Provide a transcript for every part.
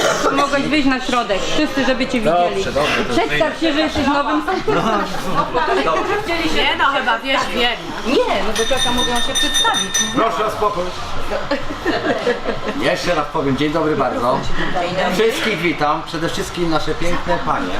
Mogłeś wyjść na środek, wszyscy, żeby cię widzieli. Dobrze, dobrze, to Przedstaw się, że jesteś nowym sołtysem. Nie no, chyba wiesz, wiem. Nie, no bo czeka mogą się przedstawić. Proszę o spokój. Jeszcze raz powiem, dzień dobry bardzo. Wszystkich witam, przede wszystkim nasze piękne panie.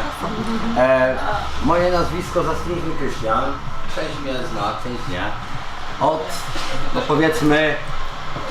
E, moje nazwisko Zasłużny Krystian. Część mnie zna, część nie. Od, no powiedzmy,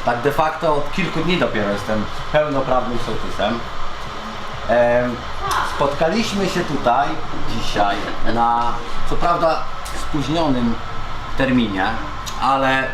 tak de facto od kilku dni dopiero jestem pełnoprawnym sołtysem. Em, Spotkaliśmy się tutaj dzisiaj na co prawda spóźnionym terminie, ale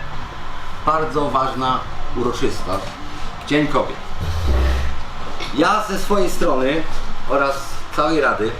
bardzo ważna uroczystość Dzień Kobiet. Ja ze swojej strony oraz całej Rady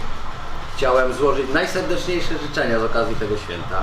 chciałem złożyć najserdeczniejsze życzenia z okazji tego święta.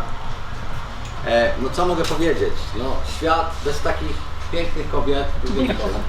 E, no co mogę powiedzieć? No, świat bez takich pięknych kobiet byłby nikogo.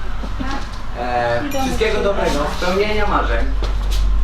E, wszystkiego dobrego, spełnienia marzeń,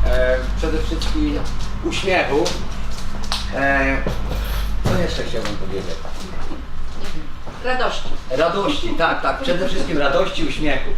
e, przede wszystkim uśmiechu. E, co jeszcze chciałbym powiedzieć? Radości. Radości, tak, tak, przede wszystkim radości, uśmiechu.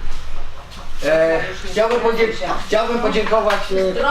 E, chciałbym, podzie- chciałbym podziękować e,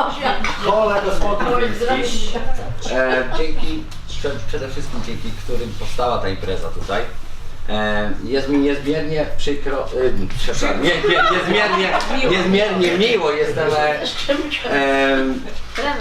Kole Gospodyń Wiejskich, e, dzięki, prze, przede wszystkim dzięki którym powstała ta impreza tutaj. E, jest mi niezmiernie przykro, e, przepraszam, nie, nie, niezmiernie, niezmiernie miło jestem e, e,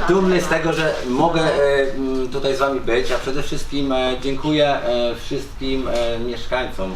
dumny z tego, że mogę e, m, tutaj z Wami być, a przede wszystkim e, dziękuję e, wszystkim e, mieszkańcom,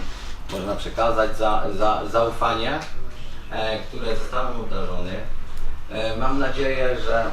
można przekazać za, za zaufanie, e, które zostałem obdarzony. E, mam nadzieję, że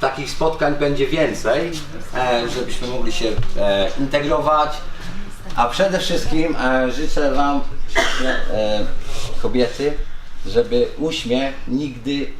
takich spotkań będzie więcej, e, żebyśmy mogli się e, integrować, a przede wszystkim e, życzę Wam, e, kobiety, żeby uśmiech nigdy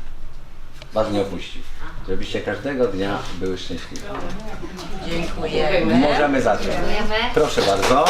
Was nie opuścił. Żebyście każdego dnia były szczęśliwe. Dziękujemy. Możemy zacząć. Proszę bardzo.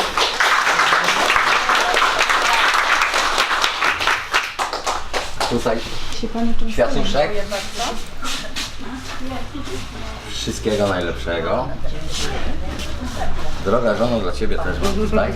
Tutaj kwiatuszek. Wszystkiego najlepszego. Droga żono, dla Ciebie też mam tutaj.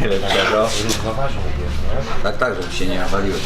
Najlepszego. Tak, tak, żeby się nie nawaliły.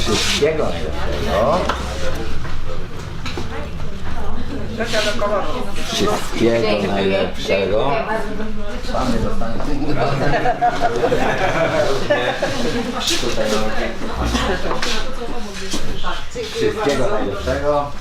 Wszystkiego najlepszego. Wszystkiego najlepszego. Pan nie Wszystkiego najlepszego.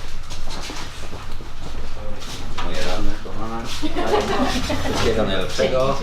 Wszystkiego najlepszego.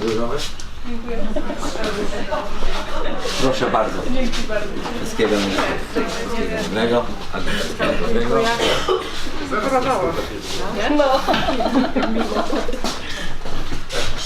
Różowy? Proszę bardzo. Wszystkiego najlepszego. Wszystkiego dobrego. A wszystkiego dobrego.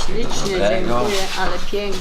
Ślicznie, Dobrego. dziękuję, ale pięknie.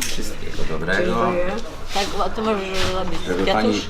Wszystkiego dobrego. Tak, a to możesz robić Żeby pani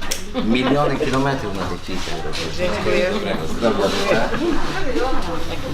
miliony kilometrów na tej cięciach Dziękuję. Zdrowia życzę.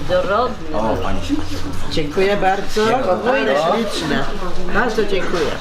dorodny. O, pani się Dziękuję bardzo. Podwójne śliczne. Bardzo dziękuję.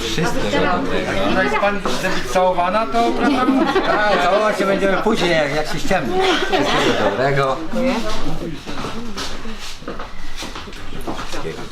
wszystkiego dobrego. Jeżeli jest pani chce być całowana, to prawda? A, całować się będziemy później, jak, jak się ściemni. Wszystkiego dobrego.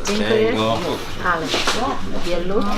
Dobrego. Ale wielutki.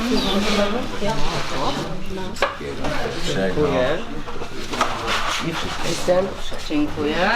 Wszystkiego I wszystkiego. Dziękuję.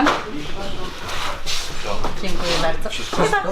Dziękuję bardzo.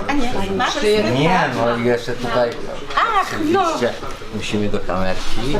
A nie, masz? Nie, no i jeszcze tutaj oczywiście musimy do kamerki.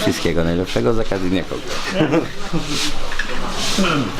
Wszystkiego najlepszego z okazji Dnia Kobiet.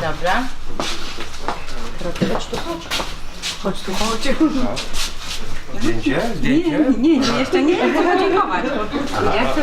Dobra. Zdjęcie? Zdjęcie? Nie, nie, jeszcze nie chcę podziękować. Ja chcę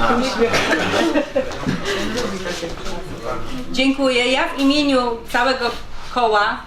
Dziękuję. Ja w imieniu całego koła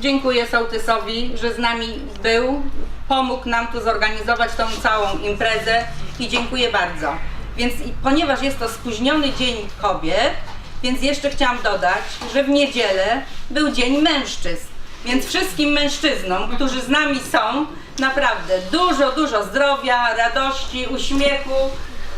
dziękuję sołtysowi, że z nami był, pomógł nam tu zorganizować tą całą imprezę i dziękuję bardzo. Więc ponieważ jest to spóźniony Dzień Kobiet, więc jeszcze chciałam dodać, że w niedzielę był Dzień Mężczyzn. Więc wszystkim mężczyznom, którzy z nami są, naprawdę dużo, dużo zdrowia, radości, uśmiechu,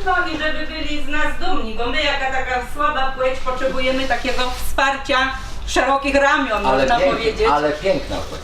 no i żeby byli z nas dumni, bo my jaka taka słaba płeć potrzebujemy takiego wsparcia szerokich ramion, Ale, można pięk, powiedzieć. ale piękna płeć.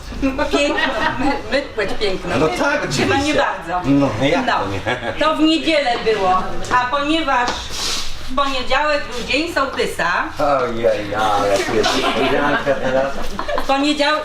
Piękno, my, my płeć piękna. No tak, oczywiście. Chyba nie bardzo. No, jak no, to nie? to w niedzielę było, a ponieważ w poniedziałek był dzień sołtysa, Ojej, ale tu jest teraz. Poniedział...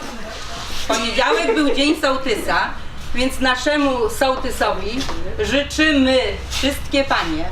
poniedziałek był dzień sołtysa, więc naszemu sołtysowi życzymy wszystkie panie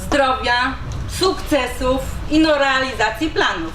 zdrowia, sukcesów i no realizacji planów.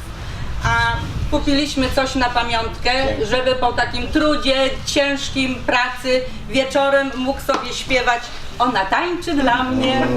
A kupiliśmy coś na pamiątkę, żeby po takim trudzie, ciężkim pracy wieczorem mógł sobie śpiewać Ona tańczy dla mnie.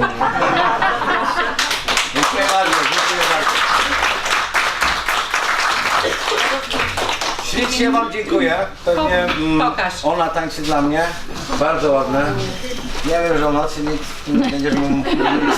Dziękuję bardzo, dziękuję bardzo. Ślicznie Wam dziękuję. Pewnie mm, Pokaż. ona tańczy dla mnie. Bardzo ładne. Nie wiem, że o nocy nic nie będziesz mu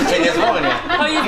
cię nie zwolnię. To jest,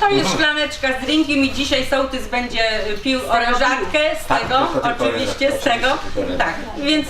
to jest szklaneczka z drinkiem i dzisiaj sołtys będzie pił orężatkę z Tak, tego, tylko- tylko oczywiście z orężatkę, tego. oczywiście, tylko Tak, więc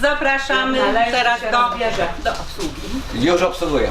zapraszamy teraz do, do obsługi. Już obsługuję.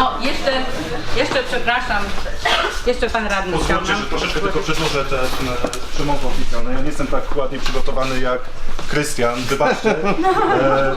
O, jeszcze, jeszcze przepraszam, jeszcze pan radny chciał Pozwólcie, nam... że troszeczkę tylko przedłużę e, przemowę oficjalną. Ja nie jestem tak ładnie przygotowany jak Krystian, wybaczcie. E,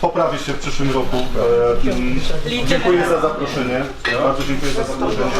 poprawię się w przyszłym roku. E, dziękuję za zaproszenie. Bardzo dziękuję za zaproszenie.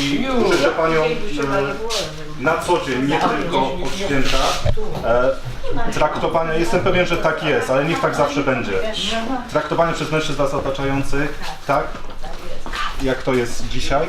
I życzę Panią e, na co dzień, nie tylko od święta, e, traktowania, jestem pewien, że tak jest, ale niech tak zawsze będzie. Traktowanie przez mężczyzn was otaczających, tak, jak to jest dzisiaj.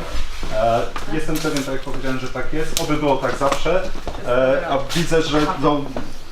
E, jestem pewien, tak jak powiedziałem, że tak jest. Oby było tak zawsze. E, a widzę, że no,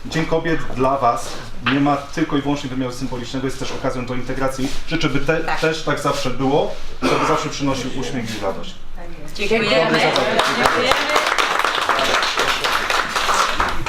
Dzień Kobiet dla Was nie ma tylko i wyłącznie wymiaru symbolicznego, jest też okazją do integracji. Życzę, by te, też tak zawsze było, żeby zawsze przynosił uśmiech i radość. Dziękujemy. Dziękujemy.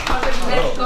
Może chwileczkę,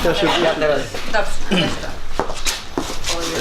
a my Ja teraz Dobrze.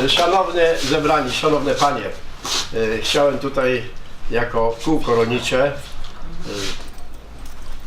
Szanowne zebrani, szanowne panie, e, chciałem tutaj jako kółko rolnicze, e,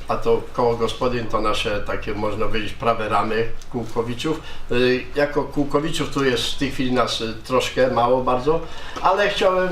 a to koło gospodyń to nasze takie można powiedzieć prawe ramy kółkowiczów. E, Jako kółkowiczów tu jest w tej chwili nas troszkę, mało bardzo, ale chciałem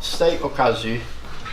z tej okazji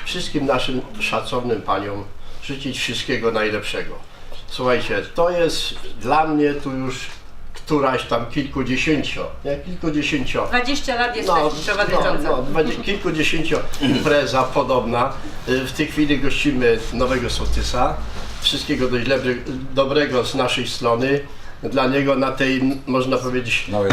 wszystkim naszym szacownym paniom życzyć wszystkiego najlepszego. Słuchajcie, to jest dla mnie tu już któraś tam kilkudziesięcio, nie? Kilkudziesięcio 20 lat jesteśmy przewodniczącą. no, no, dwadzie- kilkudziesięcio impreza podobna. Y, W tej chwili gościmy nowego sołtysa. Wszystkiego dość lebry, dobrego z naszej strony. Dla niego na tej, m, można powiedzieć, Nowej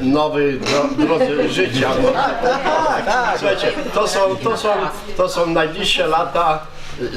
nowej dro, drodze życia. Słuchajcie, to są, to, są, to są najbliższe lata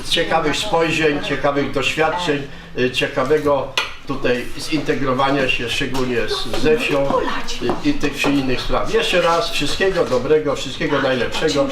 ciekawych spojrzeń, ciekawych doświadczeń, y, ciekawego tutaj zintegrowania się szczególnie z, ze wsią i tych innych spraw. Jeszcze raz wszystkiego dobrego, wszystkiego najlepszego.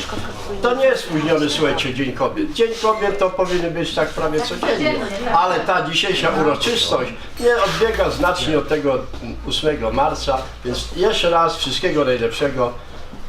To nie jest spóźniony, słuchajcie, Dzień Kobiet. Dzień Kobiet to powinien być tak prawie codziennie, ale ta dzisiejsza uroczystość nie odbiega znacznie od tego mm, 8 marca, więc jeszcze raz wszystkiego najlepszego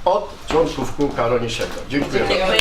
od członków kółka rolniczego. Dziękuję. Dziękujemy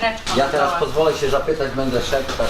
Wineczko. Ja teraz pozwolę się zapytać, będę szedł tak.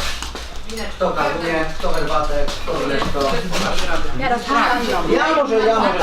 Kto kawuje, kto herbatę, kto mleczko. Ja może, ja może.